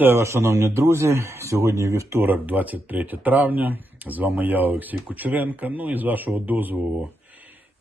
Вітаю вас, шановні друзі. Сьогодні вівторок, 23 травня. З вами я, Олексій Кучеренко. Ну і з вашого дозволу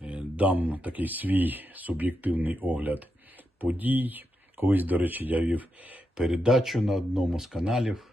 е, дам такий свій суб'єктивний огляд подій. Колись, до речі, я вів передачу на одному з каналів.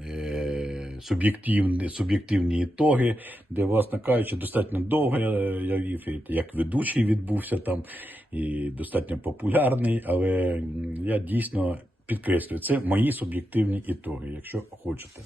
е, Суб'єктивні, суб'єктивні ітоги, де, власне кажучи, достатньо довго я, вів, як ведучий відбувся там, і достатньо популярний, але я дійсно підкреслюю, це мої суб'єктивні ітоги, якщо хочете.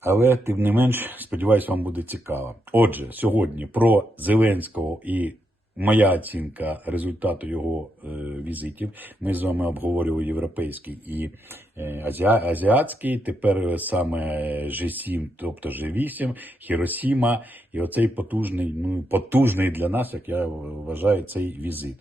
Але тим не менш, сподіваюсь, вам буде цікаво. Отже, сьогодні про Зеленського і моя оцінка результату його е, візитів. Ми з вами обговорювали європейський і е, азіа, азіатський. Тепер саме G7, тобто G8, Хіросіма, і оцей потужний, ну потужний для нас, як я вважаю, цей візит.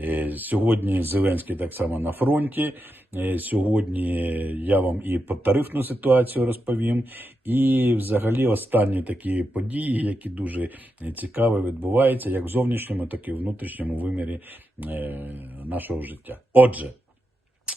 Е, Сьогодні Зеленський так само на фронті. Е, Сьогодні я вам і про тарифну ситуацію розповім, і взагалі останні такі події, які дуже цікаво відбуваються, як в зовнішньому, так і в внутрішньому вимірі е, нашого життя. Отже,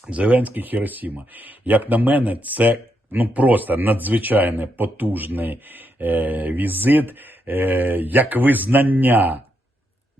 Зеленський Хіросіма. Як на мене, це ну просто надзвичайно потужний е, візит, е, як визнання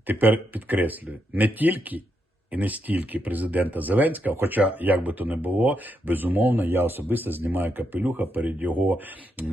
тепер підкреслюю, не тільки і не стільки президента Зеленського, хоча, як би то не було, безумовно, я особисто знімаю капелюха перед його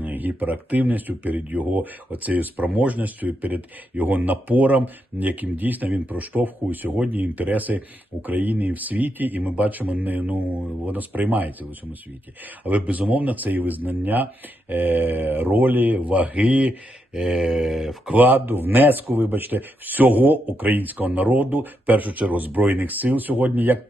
гіперактивністю, перед його оцею спроможністю, перед його напором, яким дійсно він проштовхує сьогодні інтереси України в світі, і ми бачимо, не ну воно сприймається в усьому світі. Але безумовно, це і визнання е, ролі, ваги е, вкладу, внеску, вибачте, всього українського народу, в першу чергу збройних сил сьогодні, як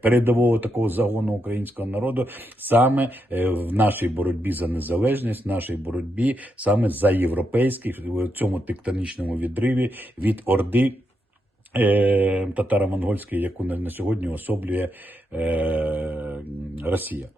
передового такого загону українського народу, саме е, в нашій боротьбі за незалежність, в нашій боротьбі саме за європейський в цьому тектонічному відриві від Орди. е, Татаро-монгольської, яку на, сьогодні особлює е, Росія.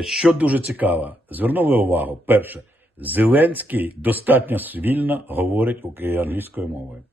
Що дуже цікаво, звернули увагу. Перше, Зеленський достатньо вільно говорить англійською мовою.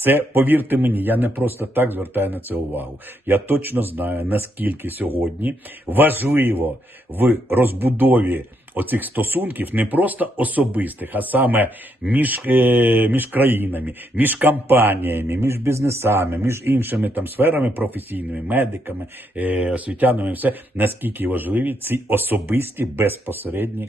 Це, повірте мені, я не просто так звертаю на це увагу. Я точно знаю, наскільки сьогодні важливо в розбудові оцих стосунків не просто особистих, а саме між, е, між країнами, між компаніями, між бізнесами, між іншими там сферами професійними, медиками, е, освітянами, все наскільки важливі ці особисті безпосередні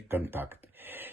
контакти.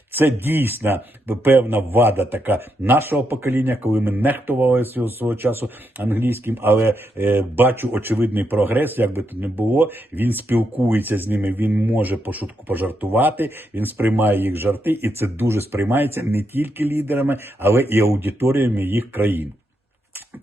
Це дійсно певна вада така нашого покоління, коли ми нехтували свого, часу англійським, але е, бачу очевидний прогрес, як би то не було. Він спілкується з ними, він може пошутку пожартувати, він сприймає їх жарти, і це дуже сприймається не тільки лідерами, але і аудиторіями їх країн.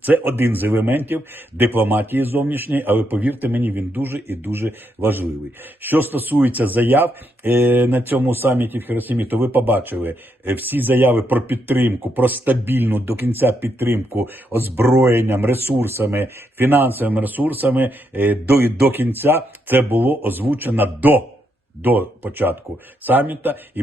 Це один з елементів дипломатії зовнішньої, але повірте мені, він дуже і дуже важливий. Що стосується заяв е, на цьому саміті в Хіросімі, то ви побачили е, всі заяви про підтримку, про стабільну до кінця підтримку озброєнням, ресурсами, фінансовими ресурсами е, до, до кінця. Це було озвучено до, до початку саміта, і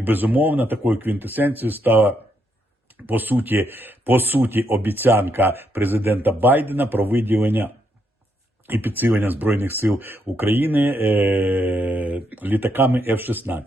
безумовно такою квінтесенцією стала по суті, по суті, обіцянка президента Байдена про виділення і підсилення збройних сил України е, літаками F-16.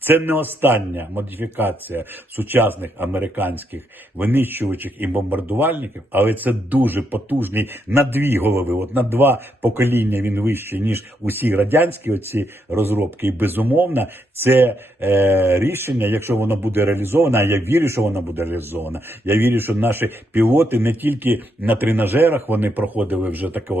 Це не остання модифікація сучасних американських винищувачів і бомбардувальників, але це дуже потужний на дві голови. От на два покоління він вищий, ніж усі радянські оці розробки. І безумовно, це е, рішення, якщо воно буде реалізовано, а я вірю, що воно буде реалізовано. Я вірю, що наші пілоти не тільки на тренажерах вони проходили вже таку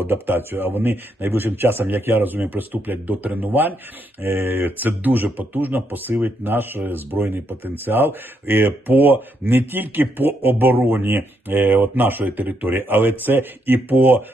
адаптацію, а вони найближчим часом, як я розумію, приступлять до тренувань. Е, це дуже потужно посилить наш е, збройний потенціал е, по не тільки по обороні е, от нашої території, але це і по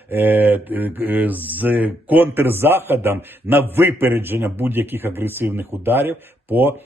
з контрзаходам на випередження будь-яких агресивних ударів по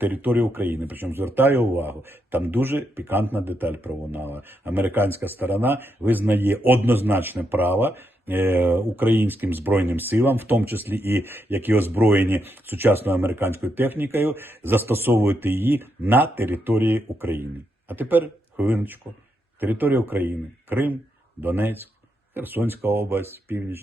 території України. Причому звертаю увагу, там дуже пікантна деталь пролунала. Американська сторона визнає однозначне право. Е, Українським збройним силам, в тому числі і які озброєні сучасною американською технікою, застосовувати її на території України. А тепер хвилиночку. Територія України, Крим, Донецьк, Херсонська область, північ,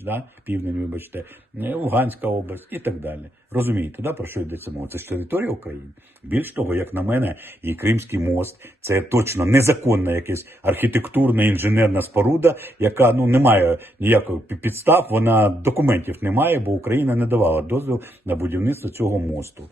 да? південь, вибачте, е, Луганська область і так далі. Розумієте, да, про що йдеться мова? Це ж територія України. Більш того, як на мене, і Кримський мост це точно незаконна якась архітектурна інженерна споруда, яка ну не має ніяких підстав. Вона документів не має, бо Україна не давала дозвіл на будівництво цього мосту.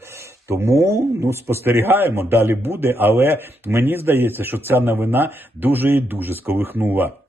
Тому ну спостерігаємо, далі буде. Але мені здається, що ця новина дуже і дуже сколихнула.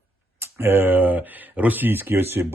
Е, російські оці е,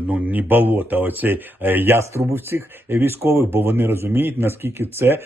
ну не болота, оцей е, яструбів цих військових, бо вони розуміють, наскільки це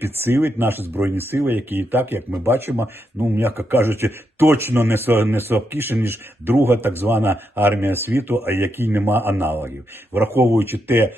підсилить наші збройні сили, які і так, як ми бачимо, ну м'яко кажучи, точно не не слабкіше, ніж друга так звана армія світу, а якій нема аналогів, враховуючи те,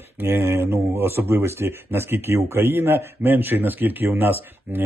ну особливості, наскільки Україна менше, наскільки у нас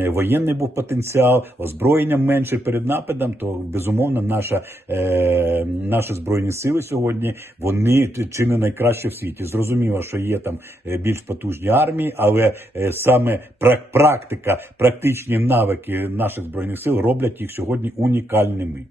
воєнний був потенціал, озброєння менше перед нападом, то безумовно наша, е, наші збройні сили сьогодні вони чи не найкраще в світі. Зрозуміло, що є там е, більш потужні армії, але е, саме практика, практичні навики наших збройних сил роблять їх сьогодні унікальними.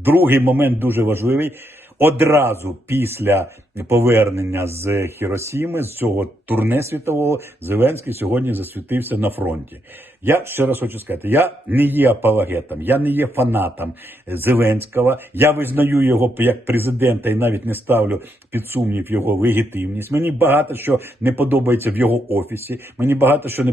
Другий момент дуже важливий. Одразу після повернення з Хіросіми, з цього турне світового, Зеленський сьогодні засвітився на фронті. Я ще раз хочу сказати: я не є апологетом, я не є фанатом Зеленського. Я визнаю його як президента і навіть не ставлю під сумнів його легітимність. Мені багато що не подобається в його офісі. Мені багато що не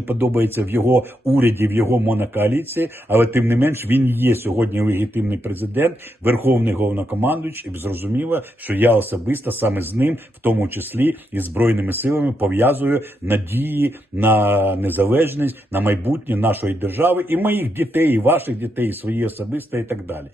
подобається в його уряді, в його монокоаліції. Але тим не менш він є сьогодні легітимний президент, верховний головнокомандуючий. І зрозуміло, що я особисто саме з ним, в тому числі і збройними силами, пов'язую надії на незалежність, на майбутнє нашої держави і моїх дітей, і ваших дітей, і свої особисто, і так далі.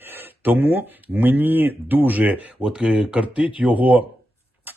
Тому мені дуже от е, картить його.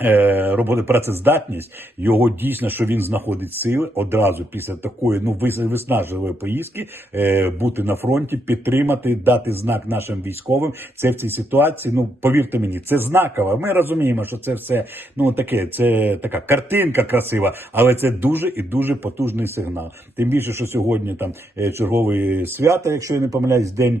Е, роботи працездатність, його дійсно, що він знаходить сили одразу після такої ну вис- виснажливої поїздки е, бути на фронті, підтримати, дати знак нашим військовим. Це в цій ситуації. Ну повірте мені, це знаково. Ми розуміємо, що це все ну таке, це така картинка красива, але це дуже і дуже потужний сигнал. Тим більше, що сьогодні там е, черговий свято, якщо я не помиляюсь, день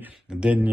день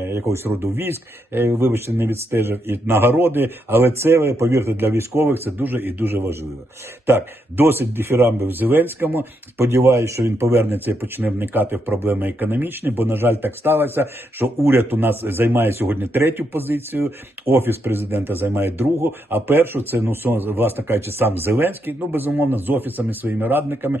якогось роду військ. Вибачте, не відстежив і нагороди, але це повірте для військових це дуже і дуже важливо. Так, досить дифірамбів Зеленському. Сподіваюся, що він повернеться і почне вникати в проблеми економічні, бо на жаль, так сталося, що уряд у нас займає сьогодні третю позицію, офіс президента займає другу, а першу це ну власне кажучи, сам Зеленський. Ну безумовно, з офісами своїми радниками,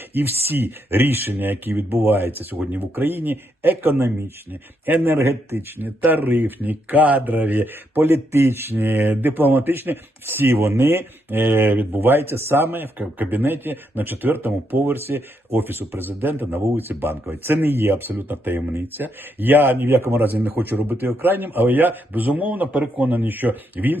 і всі рішення, які відбуваються сьогодні в Україні, економічні, енергетичні, тарифні, кадрові, політичні, дипломатичні, всі вони е, відбуваються саме в кабінеті на четвертому поверсі офісу президента на вулиці Банковій. Це не є абсолютна таємниця. Я ні в якому разі не хочу робити його крайнім, але я безумовно переконаний, що він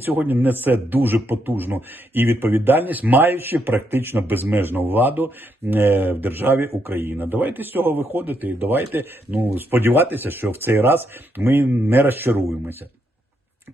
сьогодні несе дуже потужну і відповідальність, маючи практично безмежну владу е, в державі Україна. Давайте з цього виходити і давайте ну сподіватися, що в цей раз ми не розчаруємося.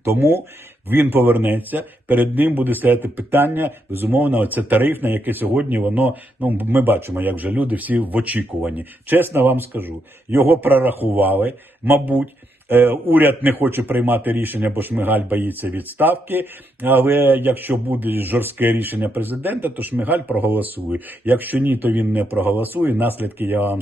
Тому він повернеться. Перед ним буде стояти питання. Безумовно, це тарифне, яке сьогодні воно. Ну ми бачимо, як вже люди всі в очікуванні. Чесно вам скажу, його прорахували, мабуть. Е, Уряд не хоче приймати рішення, бо Шмигаль боїться відставки. Але якщо буде жорстке рішення президента, то Шмигаль проголосує. Якщо ні, то він не проголосує. Наслідки я вам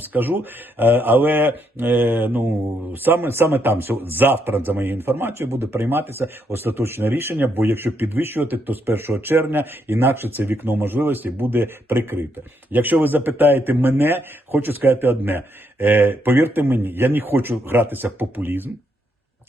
скажу. Е, Але е, ну саме саме там завтра, за моєю інформацією, буде прийматися остаточне рішення. Бо якщо підвищувати, то з 1 червня інакше це вікно можливості буде прикрите. Якщо ви запитаєте мене, хочу сказати одне: Е, повірте мені, я не хочу гратися в популізм.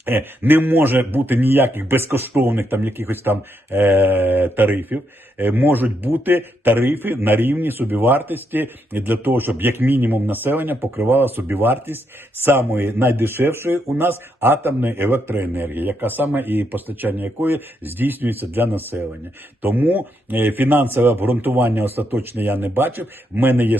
Е, Не може бути ніяких безкоштовних там якихось там е, тарифів. Е, можуть бути тарифи на рівні собівартості для того, щоб як мінімум населення покривало собівартість самої найдешевшої у нас атомної електроенергії, яка саме і постачання якої здійснюється для населення. Тому е, фінансове обґрунтування остаточне я не бачив. В мене є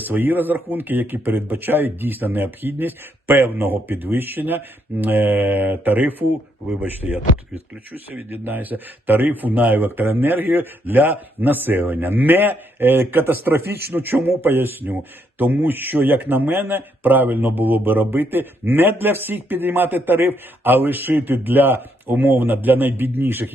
свої розрахунки, які передбачають дійсно необхідність певного підвищення е, тарифу. Вибачте, я тут відключуся, від'єднаюся. Тарифу на електроенергію для населення. Не е, катастрофічно, чому поясню. Тому що, як на мене, правильно було би робити не для всіх підіймати тариф, а лишити для умовно для найбідніших,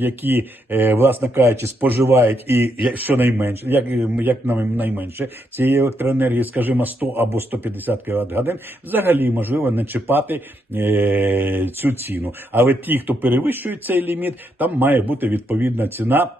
які, е, власне кажучи, споживають і щонайменше, як, як найменше цієї електроенергії, скажімо, 100 або 150 кВт годин, взагалі можливо не чіпати е, цю ціну. Але ті, хто перевищує цей ліміт, там має бути відповідна ціна.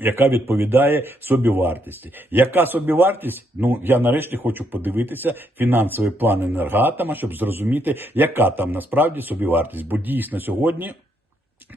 Яка відповідає собівартості. Яка собівартість? Ну я нарешті хочу подивитися фінансовий план енергоатома, щоб зрозуміти, яка там насправді собівартість. Бо дійсно сьогодні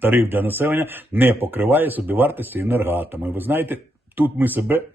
тариф для населення не покриває собівартості енергоатома. І ви знаєте, тут ми себе.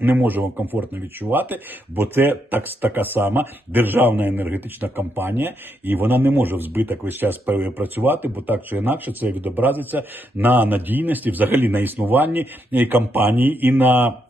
Не можемо комфортно відчувати, бо це так, така сама державна енергетична компанія, і вона не може в збиток весь час працювати, бо так чи інакше це відобразиться на надійності, взагалі на існуванні е, компанії і на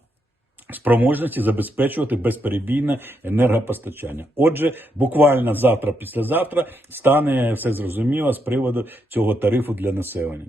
спроможності забезпечувати безперебійне енергопостачання. Отже, буквально завтра, післязавтра стане все зрозуміло з приводу цього тарифу для населення.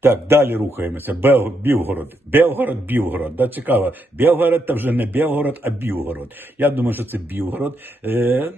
Так, далі рухаємося. Білгород. Белгород, Білгород. Да, цікаво. Білгород це вже не Білгород, а Білгород. Я думаю, що це Білгород. Е,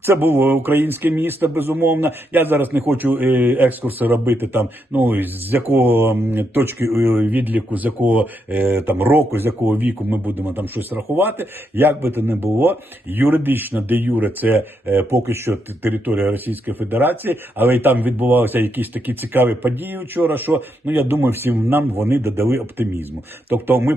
це було українське місто, безумовно. Я зараз не хочу е, екскурси робити там, ну з якого точки е, відліку, з якого е, там року, з якого віку ми будемо там щось рахувати. Як би то не було, юридично, де юре, це поки що територія Російської Федерації, але й там відбувалися якісь такі цікаві події вчора. Що ну я думаю, всім нам вони додали оптимізму. Тобто, ми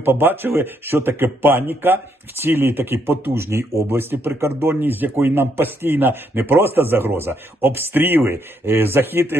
побачили, що таке паніка в цілій такій потужній області прикордонній, з якої нам постійно не просто загроза, обстріли, захід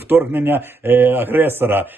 вторгнення агресора,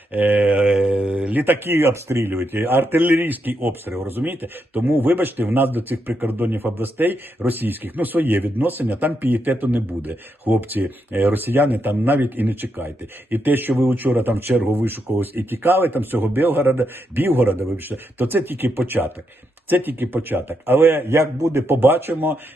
літаки обстрілюють, артилерійський обстріл. Розумієте? Тому, вибачте, в нас до цих прикордонних областей російських ну своє відношення, там пієтету не буде. Хлопці, е, росіяни, там навіть і не чекайте. І те, що ви вчора там в чергу вишукувались і тікали там з цього Білгорода, Білгорода, вибачте, то це тільки початок. Це тільки початок. Але як буде, побачимо.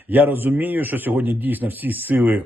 Я розумію, що сьогодні дійсно всі сили.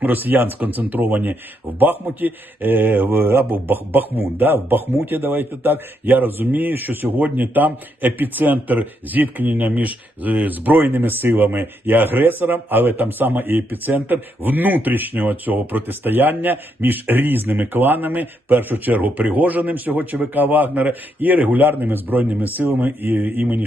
Росіян сконцентровані в Бахмуті е, або в Бахмут, да, в Бахмуті, давайте так. Я розумію, що сьогодні там епіцентр зіткнення між е, збройними силами і агресором, але там саме і епіцентр внутрішнього цього протистояння між різними кланами, в першу чергу Пригожиним цього ЧВК Вагнера і регулярними збройними силами імені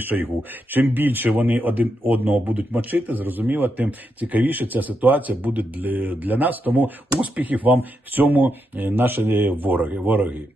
Шойгу. Чим більше вони один одного будуть мочити, зрозуміло, тим цікавіше ця ситуація буде для, для нас. Тому успіхів вам в цьому е, наші вороги. вороги.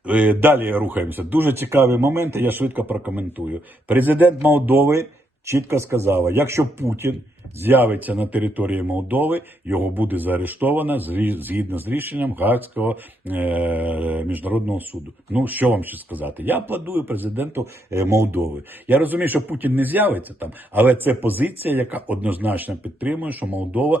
Е, Далі рухаємося. Дуже цікаві моменти. Я швидко прокоментую. Президент Молдови чітко сказала: якщо Путін з'явиться на території Молдови, його буде заарештовано згідно з рішенням Гаагського е- міжнародного суду. Ну що вам ще сказати? Я аплодую президенту е, Молдови. Я розумію, що Путін не з'явиться там, але це позиція, яка однозначно підтримує, що Молдова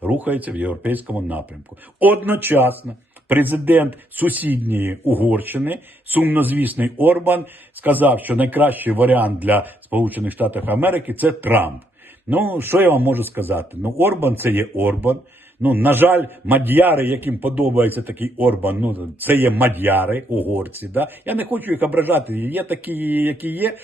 рухається в європейському напрямку. Одночасно. Президент сусідньої Угорщини, сумнозвісний Орбан, сказав, що найкращий варіант для Сполучених Штатів Америки це Трамп. Ну, що я вам можу сказати? Ну, Орбан це є Орбан. Ну, на жаль, мадяри, яким подобається такий Орбан, ну це є мадяри, угорці. Да? Я не хочу їх ображати. Є такі, які є.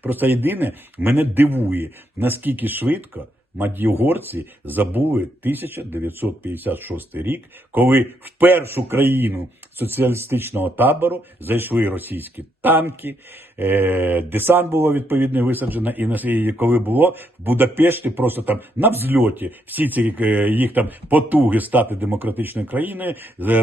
Просто єдине, мене дивує, наскільки швидко мад'югорці забули 1956 рік, коли в першу країну соціалістичного табору зайшли російські танки, е, десант було відповідно висаджено, і коли було в Будапешті просто там на взльоті всі ці е, їх там потуги стати демократичною країною, е,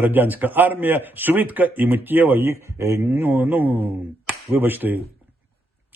радянська армія швидко і миттєво їх, е, ну, ну вибачте,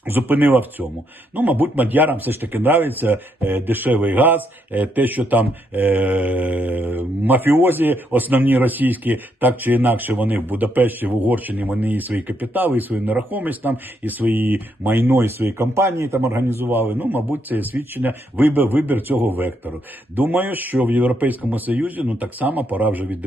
зупинила в цьому. Ну, мабуть, мадярам все ж таки нравиться е, дешевий газ, е, те, що там е, мафіозі, основні російські, так чи інакше, вони в Будапешті, в Угорщині, вони і свої капітали, і свою нерухомість там, і свої майно, і свої компанії там організували. Ну, мабуть, це свідчення вибір, вибір цього вектору. Думаю, що в Європейському Союзі ну так само пора вже від,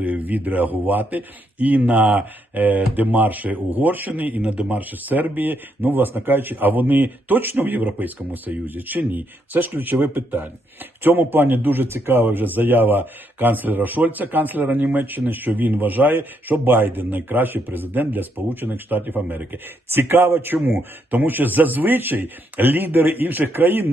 відреагувати і на е, демарші Угорщини, і на демарші Сербії. Ну, власне кажучи, а вони точно в Європейському Союзі чи ні? Це ж ключове питання. В цьому плані дуже цікава вже заява канцлера Шольца, канцлера Німеччини, що він вважає, що Байден найкращий президент для Сполучених Штатів Америки. Цікаво, чому? Тому що зазвичай лідери інших країн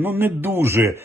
ну не дуже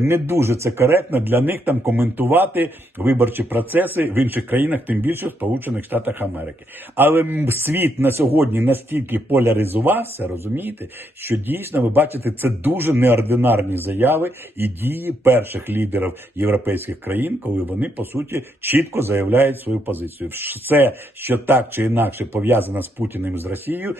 не дуже це коректно для них там коментувати виборчі процеси в інших країнах, тим більше в Сполучених Штатах Америки. Але світ на сьогодні настільки поляризувався, розумієте, що дійсно ви бачите, це дуже неординарні заяви і дії перших лідерів європейських країн, коли вони по суті чітко заявляють свою позицію. Все, що так чи інакше пов'язано з Путіним з Росією,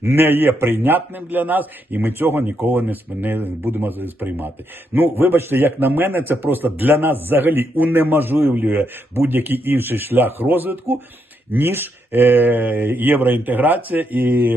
не є прийнятним для нас, і ми цього ніколи не, не будемо сприймати. Ну, вибачте, як на мене, це просто для нас взагалі унеможливлює будь-який інший шлях розвитку, ніж е, євроінтеграція і.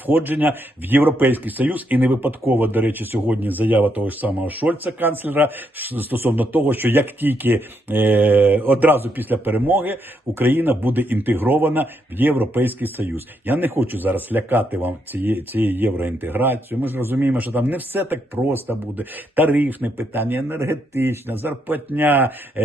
Входження в Європейський Союз і не випадково, до речі, сьогодні заява того ж самого Шольца, канцлера, стосовно того, що як тільки е, одразу після перемоги Україна буде інтегрована в Європейський Союз. Я не хочу зараз лякати вам цією цією євроінтеграцією. Ми ж розуміємо, що там не все так просто буде. Тарифне питання, енергетичне, зарплатня, е,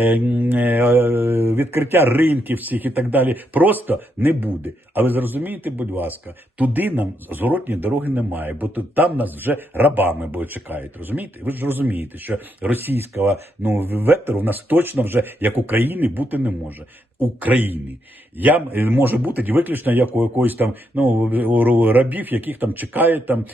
е, відкриття ринків всіх і так далі. Просто не буде. Але зрозумійте, будь ласка, туди нам зворотні дороги немає, бо там нас вже рабами бо чекають. Розумієте? Ви ж розумієте, що російського ну вектору в нас точно вже як України бути не може. України я може бути виключно як у якоїсь там ну рабів, яких там чекають там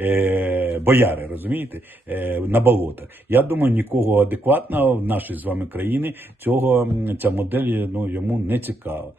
е, бояри, розумієте, е, на болотах. Я думаю, нікого адекватного в нашій з вами країні цього ця модель ну йому не цікава.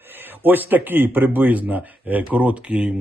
Ось такий приблизно е, короткий.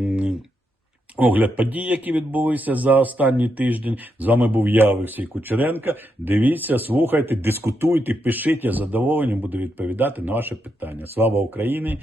Огляд подій, які відбулися за останній тиждень. З вами був я, Олексій Кучеренко. Дивіться, слухайте, дискутуйте, пишіть. Я задоволенням буду відповідати на ваші питання. Слава Україні!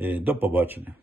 Е, До побачення.